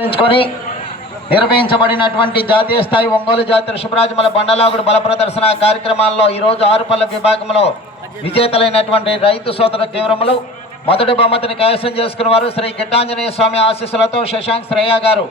నిర్వహించుకొని నిర్వహించబడినటువంటి జాతీయ స్థాయి ఒంగోలు జాతీయ శుభరాజమల బండలాగుడు బల ప్రదర్శన కార్యక్రమాల్లో ఈరోజు ఆరుపల్ల విభాగంలో విజేతలైనటువంటి రైతు సోదర తీవ్రములు మొదటి బహుమతిని కైవసం చేసుకున్న వారు శ్రీ గిట్టాంజనేయ స్వామి ఆశీస్సులతో శశాంక్ శ్రేయ గారు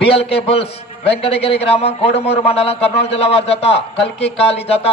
బిఎల్కే బుల్స్ వెంకటగిరి గ్రామం కోడుమూరు మండలం కర్నూలు జిల్లా వారి జత కల్కి కాలి జత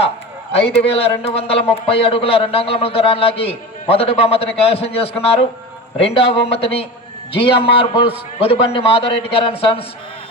ఐదు వేల రెండు వందల ముప్పై అడుగుల రెండు అంగుళముల దూరాన్ని మొదటి బహుమతిని కైవసం చేసుకున్నారు. రెండవ బహుమతిని జిఎంఆర్ బుల్స్ గుదిబండి మాధవరెడ్డి గారు అండ్ సన్స్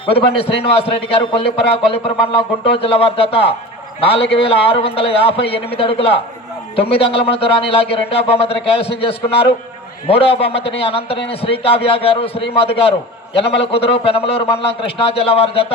గుదిబండి శ్రీనివాసరెడ్డి గారు కొల్లిపుర కొల్లిపుర మండలం గుంటూరు జిల్లా వారి జత నాలుగు వేల ఆరు వందల యాభై ఎనిమిది అడుగుల తొమ్మిది అంగుళముల దూరాన్ని లాగి రెండవ బహుమతిని కైవసం చేసుకున్నారు. మూడవ బహుమతిని అనంతరేని శ్రీకావ్య గారు శ్రీమధు గారు యనమల కుదురు పెనమలూరు మండలం కృష్ణా జిల్లా వారి జత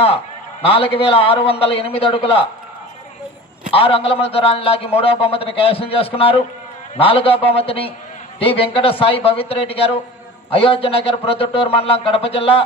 నాలుగు వేల ఆరు వందల ఎనిమిది అడుగుల ఆరు అంగుళముల దూరాన్ని లాగి మూడవ బహుమతిని కైవసం చేసుకున్నారు. నాలుగవ బహుమతిని టి వెంకట సాయి పవిత్రెడ్డి గారు అయోధ్య నగర్ ప్రొద్దుటూరు మండలం కడప జిల్లా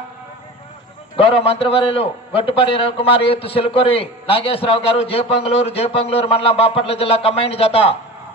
గౌరవ మంత్రివర్యులు గొట్టిపాటి రవికుమార్ యూత్ సిలుకూరి నాగేశ్వరరావు గారు జయపంగులూరు జయపంగులూరు మండలం బాపట్ల జిల్లా కమ్మైండ్ జత.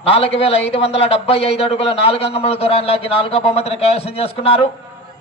నాలుగు వేల ఐదు వందల డెబ్బై ఐదు అడుగుల నాలుగంగముల దూరానికి దూరాన్ని లాగి నాలుగో బహుమతిని కైవసం చేసుకున్నారు.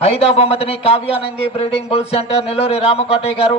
ఐదవ బహుమతిని Kavyanandi breeding bull centre Nelluri Ramakotaiah గారు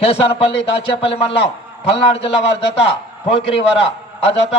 కేసానపల్లి దాచేపల్లి మండలం పల్నాడు జిల్లా వారి జత పోకిరి వర ఆ జత.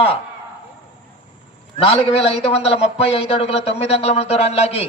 నాలుగు వేల ఐదు వందల ముప్పై ఐదు అడుగుల తొమ్మిది అంగుళముల దూరాన్ని లాగి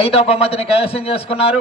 ఐదో బహుమతిని కైవసం చేసుకున్నారు.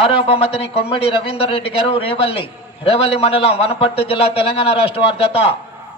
ఆరో బహుమతిని కొమ్మిడి రవీందర్ రెడ్డి గారు రేవల్లి రేవల్లి మండలం వనపర్తి జిల్లా తెలంగాణ రాష్ట్ర వారి జత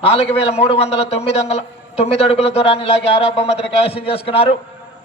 నాలుగు వేల మూడు వందల తొమ్మిది వందల తొమ్మిది అడుగుల దూరాన్ని లాగి ఆరో బహుమతిని కైవసం చేసుకున్నారు.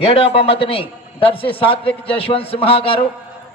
ఏడవ బహుమతిని దర్శి సాత్విక్ జశ్వంత్ సింహ గారు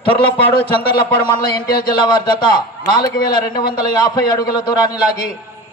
తుర్లపాడు చందర్లపాడు మండలం ఎన్టీఆర్ జిల్లా వారి జత నాలుగు వేల రెండు వందల యాభై అడుగుల దూరాన్ని లాగి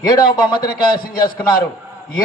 ఏడవ బహుమతిని కైవసం చేసుకున్నారు.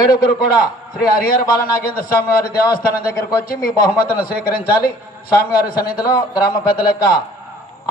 ఏడుగురు కూడా శ్రీ హరిహర బాలనాగేంద్ర స్వామి వారి దేవస్థానం దగ్గరకు వచ్చి మీ బహుమతులను స్వీకరించాలి. స్వామివారి సన్నిధిలో గ్రామ పెద్దల యొక్క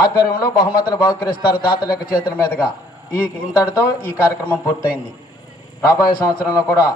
ఆధ్వర్యంలో బహుమతులు బహుకరిస్తారు దాతల యొక్క చేతుల మీదుగా. ఈ ఇంతటితో ఈ కార్యక్రమం పూర్తయింది. రాబోయే సంవత్సరంలో కూడా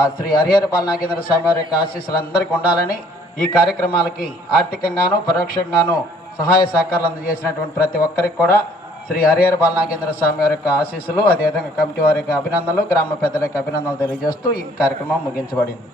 ఆ శ్రీ హరిహర బాలనాగేంద్ర స్వామివారి యొక్క ఆశీస్సులు అందరికీ ఉండాలని ఈ కార్యక్రమాలకి ఆర్థికంగాను పరోక్షంగాను సహాయ సహకారాలు అందజేసినటువంటి ప్రతి ఒక్కరికి కూడా శ్రీ హరిహర బాలనాగేంద్ర స్వామి వారి యొక్క ఆశీస్సులు అదేవిధంగా కమిటీ వారి యొక్క అభినందనలు గ్రామ పెద్దల యొక్క అభినందనలు తెలియజేస్తూ ఈ కార్యక్రమం ముగించబడింది.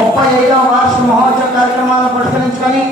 ముప్పై ఐదవ వార్షిక మహోత్సవ కార్యక్రమాలను పురస్కరించుకొని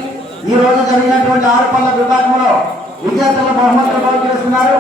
ఈ రోజు జరిగినటువంటి ఆరుపల్ల విభాగంలో విద్యార్థుల బహుమతులు బహుకరిస్తున్నారు.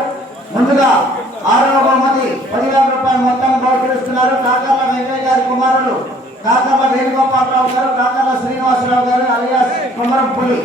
ముందుగా ఆరవ బహుమతి పదివేల రూపాయల మొత్తం బహుకరిస్తున్నారు. కాకర్ల వెంకయ్య గారి కుమారులు కాకర్ల వేణుగోపాలరావు గారు కాకర్ల శ్రీనివాసరావు గారు అలియాస్ కుమరంపులి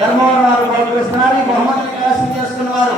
ధర్మవరం వారు బహుకరిస్తున్నారు. ఈ బహుమతి చేసుకున్న వారు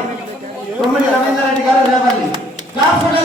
తొమ్మిది రవీందర్ రెడ్డి గారు రేవండి క్లాస్ ఫోటోలు?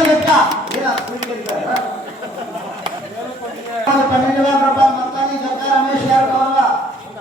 పన్నెండు వేల రూపాయల మొత్తాన్ని జగ్గా రమేష్ గారు గౌరవ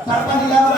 సర్పంచ్ గారు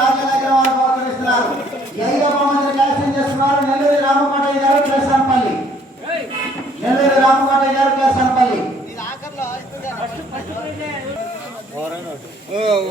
వారు ఈ ఐదో బహుమతిని కైవసం చేస్తున్నారు. నెల్లూరి రామకోటయ్య గారు కేసానపల్లి నెల్లూరి రామకోటయ్య గారు కేసానపల్లి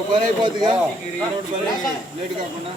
పని అయిపోతుందిగా లేట్ కాకుండా.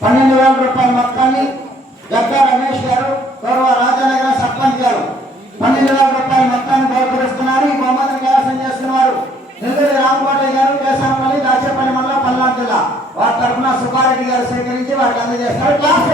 పన్నెండు వేల రూపాయల మొత్తాన్ని జగ్గా రమేష్ గారు గౌరవ రాజనగరం సర్పంచ్ గారు. పన్నెండు వేల రూపాయల మొత్తాన్ని బహుకరిస్తున్నారు ఈ బహుమతిని కైవసం చేస్తున్నారు నెల్లూరి రామకోటయ్య గారు కేసానపల్లి దాచేపల్లి మండలం పల్నాడు జిల్లా. వారి తరఫున సుబ్బారెడ్డి గారు సేకరించి వారికి అందజేస్తారు. Class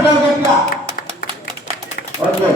okay.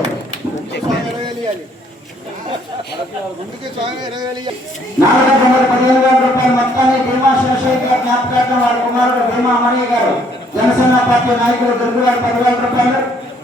నాలుగు వందల పదిహేను వేల రూపాయల మొత్తాన్ని భీమా శివశేఖర్ గారి జ్ఞాపకార్థం వారి కుమారుడు భీమా మణి గారు జనసేన పార్టీ నాయకులు దుర్గు గారు పదివేల రూపాయలు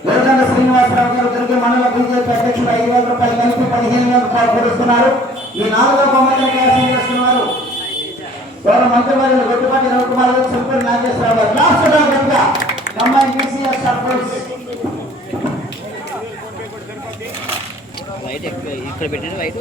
వెలుగండ శ్రీనివాసరావు గారు దుర్గి మండల బీజేపీ అధ్యక్షులు ఐదు వేల రూపాయలు కలిపి పదిహేను వేల రూపాయలు కూరుస్తున్నారు ఈ నాలుగో బొమ్మలను కైవసం చేస్తున్నారు. గౌరవ మంత్రివర్యులు గొట్టుపాటి రవికుమార్ గారు సుల్పూరి నాగేశ్వరరావు గారు. క్లాస్ ఫోటోలు గట్టిగా అమ్మాయి బీసీఎస్ సర్పంచ్ వైట్ ఎక్కువ ఇక్కడ పెట్టిన వైట్.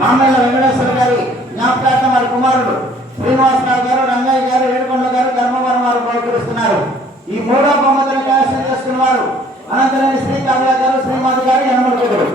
మామయ్య వెంకటేశ్వర గారి జ్ఞాపకార్థం వారి కుమారుడు శ్రీనివాసరావు గారు రంగయ్య గారు ఏడుకొండ గారు ధర్మవరం వారు బహుకరిస్తున్నారు ఈ మూడో బహుమతిని కైవసం చేసుకున్నవారు అనంతరం కమల గారు శ్రీమాధు గారు యనమల కుదురు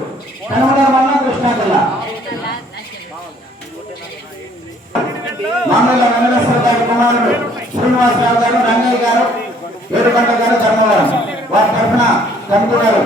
కనుమల మండలం కృష్ణా జిల్లా. మామయ్య వెంకటేశ్వర గారి కుమారుడు శ్రీనివాసరావు గారు రంగయ్య గారు ఏడుకొండ గారు ధర్మవరం. వారి తరఫున కనుక్కున్నారు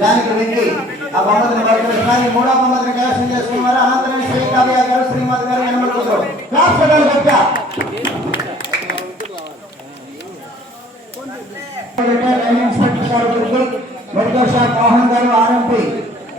దానికి వెళ్ళి ఆ బహుమతిని బయటపెట్టుకున్నారు మూడో బహుమతిని కైవసం చేసుకున్నారు అనంతరం శ్రీ గారు శ్రీమతి గారు ఎనమల గారు medical shop Mohan garu RMP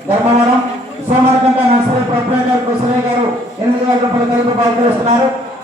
Dharmavaram Somarkanta nursery proprietor Kusarayya garu ఎనిమిది వేల కలిపి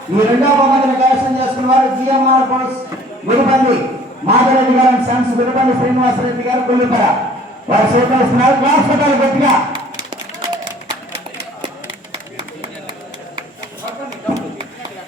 ఈ రెండో బహుమతిని కైవసం చేసుకున్న వారు జిఎంఆర్ పోలీస్ గురుపల్లి మాధవరెడ్డి గారు సన్స్ గురుపల్లి శ్రీనివాసరెడ్డి గారు కొల్లిపర. వారు స్వీకరిస్తున్నారు క్లాస్ పట్టాలి గట్టిగా.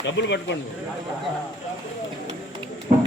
డబ్బులు పట్టుకోండి.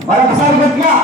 మరొకసారి గట్టిగా.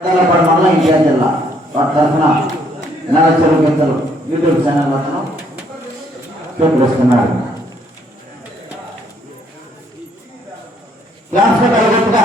తెల్లపడి మండలం ఇండియా జిల్లా. వారి తరఫున నెల చెరువు గింతలు యూట్యూబ్ ఛానల్ అతను స్వీకరిస్తున్నారు క్లాస్ కలగొట్టుగా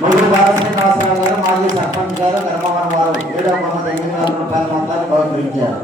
ముగ్గురు బాలశ్రీ శ్రీనివాసరావు గారు మాజీ సర్పంచ్ గారు ధర్మవరం వారు ఏడవ బొమ్మ ఎనిమిది వేల రూపాయల మొత్తాన్ని బహుకరించారు.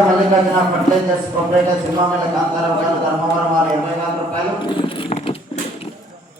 మల్లికార్జున ఫర్టిలైజర్స్ ప్రొపరేటర్ సింహామల్ల కాంతారావు గారు ధర్మవరం వారు ఇరవై వేల రూపాయలు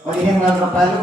పదిహేను వేల రూపాయలు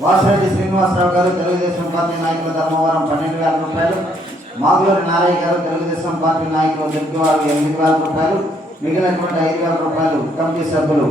వాసిరెడ్డి శ్రీనివాసరావు గారు తెలుగుదేశం పార్టీ నాయకులు ధర్మవరం పన్నెండు వేల రూపాయలు మాగులూరి నారయ్య గారు తెలుగుదేశం పార్టీ నాయకులు దుర్గివారు ఎనిమిది వేల రూపాయలు మిగిలినటువంటి ఐదు వేల రూపాయలు కమిటీ సభ్యులు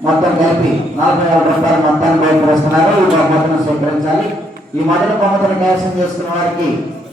మొత్తం కలిపి నలభై వేల రూపాయలు మొత్తాన్ని బయటపరుస్తున్నారు ఈ బహుమతిని స్వీకరించాలి. ఈ మొదటి బహుమతిని కైవసం చేసుకున్న వారికి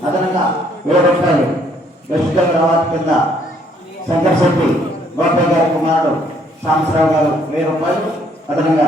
అదనంగా వెయ్యి రూపాయలు వెస్టికల్ అవార్డు కింద శంకర్ శెట్టి గోపాల్ గారి కుమారుడు సాంబశ్రావు గారు వెయ్యి రూపాయలు. అదనంగా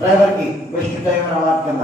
డ్రైవర్కి బెస్ట్ డ్రైవర్ అవార్డు కింద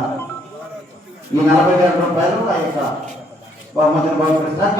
ఈ నలభై వేల రూపాయలు ఆ యొక్క బహుమతిని బహుకరిస్తారు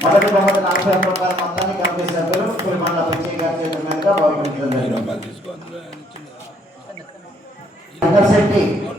మొదటి బహుమతి నలభై వేల రూపాయల మొత్తాన్ని కమిటీ సభ్యులు కులమండల పంచయ్య గారి చేతుల మీదుగా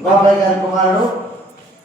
బాబాయ్ గారి కుమారుడు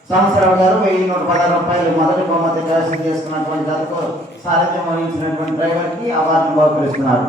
సంవత్సరావు గారు వెయ్యి నూట పదహారు రూపాయలు మొదటి బహుమతి కైవసం చేసుకున్నటువంటి జతకు సారథ్యం వహించినటువంటి డ్రైవర్కి అవార్డును బహుకరిస్తున్నారు.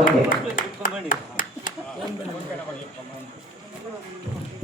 ఓకే.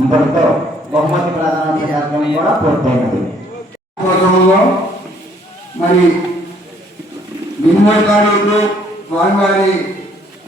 ఇంతటితో బహుమతి ప్రధాన కార్యక్రమం కూడా పూర్తయినది. మరి ఎన్నో తారీఖు స్వామివారి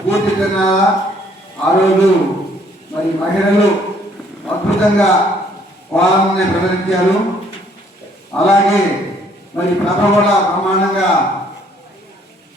పూర్తి తిరునాళ ఆ రోజు మరి మహిళలు అద్భుతంగా వాళ్ళని ప్రదర్శించారు. అలాగే మరి ప్రభ కూడా ప్రమాణంగా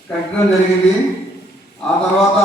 కట్టడం జరిగింది. ఆ తర్వాత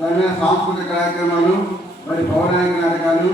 దాని సాంస్కృతిక కార్యక్రమాలు మరి పౌరాణిక నాటకాలు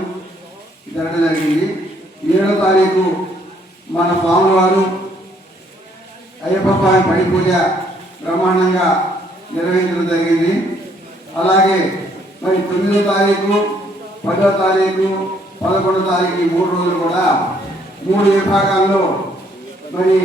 జరగడం జరిగింది. ఏడో తారీఖు మన స్వామి వారు అయ్యప్ప స్వామి పడి పూజ బ్రహ్మాండంగా నిర్వహించడం జరిగింది. అలాగే మరి తొమ్మిదో తారీఖు పదో తారీఖు పదకొండో తారీఖు ఈ మూడు రోజులు కూడా మూడు విభాగాల్లో మరి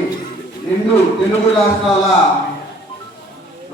రెండు తెలుగు రాష్ట్రాల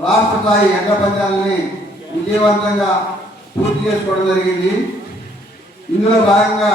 రాష్ట్ర స్థాయి ఎడ్ల పంచాలని విజయవంతంగా పూర్తి చేసుకోవడం జరిగింది. ఇందులో భాగంగా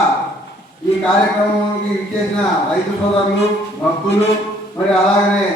ఈ కార్యక్రమానికి ఇచ్చేసిన రైతు సోదరులు భక్తులు మరి అలాగనే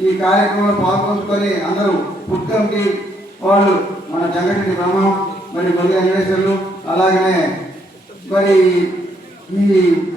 ఈ కార్యక్రమంలో పాల్పంచుకొని అందరూ ఫుడ్ కమిటీ వాళ్ళు మన జగటి బ్రహ్మం మరి కొన్ని అన్వేషణలు అలాగనే మరి ఈ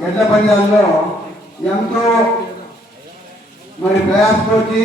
ఎడ్ల పందాల్లో ఎంతో మరి ప్రయాసతోటి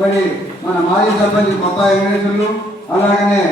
మరి మన మాజీ సర్పంచ్ కొత్త వెంకటేశ్వర్లు అలాగనే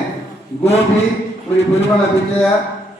గోపి మరి పులిపల్ల పిచ్చయ్య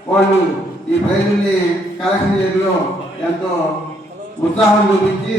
వాళ్ళు ఈ ప్రైజుల్ని కలెక్షన్ చేయడంలో ఎంతో ఉత్సాహం చూపించి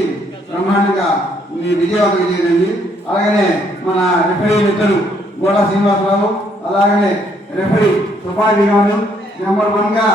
బ్రహ్మాండంగా మీ విజయవంతం చేయండి అలాగనే మన రెఫరీ మిత్రులు గోడా శ్రీనివాసరావు అలాగనే రెఫరీ సుభాష్ గారు నెంబర్ వన్గా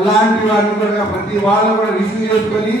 ఎలాంటి వారిని కూడా ప్రతి వాళ్ళు కూడా రిసీవ్ చేసుకొని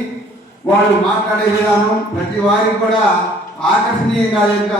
వాళ్ళు మాట్లాడే విధానం ప్రతి వారికి కూడా ఆకర్షణీయంగా ఇంకా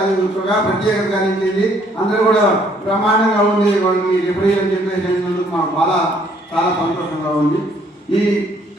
ప్రత్యేకంగా అనిపించింది. అందరూ కూడా ప్రమాణంగా ఉంది వాళ్ళకి రిఫరీ అని చెప్పేసి చేసినందుకు మాకు చాలా చాలా సంతోషంగా ఉంది. ఈ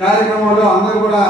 కార్యక్రమంలో అందరూ కూడా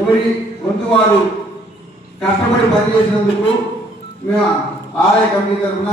ఎవరి వంతు వారు కష్టపడి పనిచేసినందుకు మేము ఆలయ కమిటీ తరఫున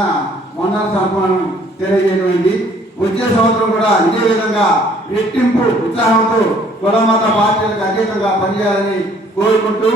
మొన్న సన్మానం తెలియజేయమైంది వచ్చే సంవత్సరం కూడా ఇదే విధంగా రెట్టింపు ఉత్సాహంతో కులమత పార్టీలకు అతీతంగా పనిచేయాలని కోరుకుంటూ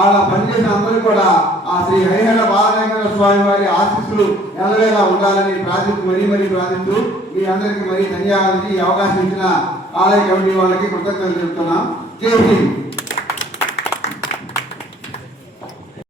అలా పనిచేసిన అందరూ కూడా ఆ శ్రీ హరిహర బాలవేంకట స్వామి వారి ఆశీస్సులు ఎల్లవేలా ఉండాలని ప్రార్థిస్తూ మరీ మరీ ప్రార్థిస్తూ మీ అందరికీ మరీ ధన్యవాదాలు. ఈ అవకాశం ఇచ్చిన ఆలయ కమిటీ వాళ్ళకి కృతజ్ఞతలు చెప్తున్నాం జై హింద్.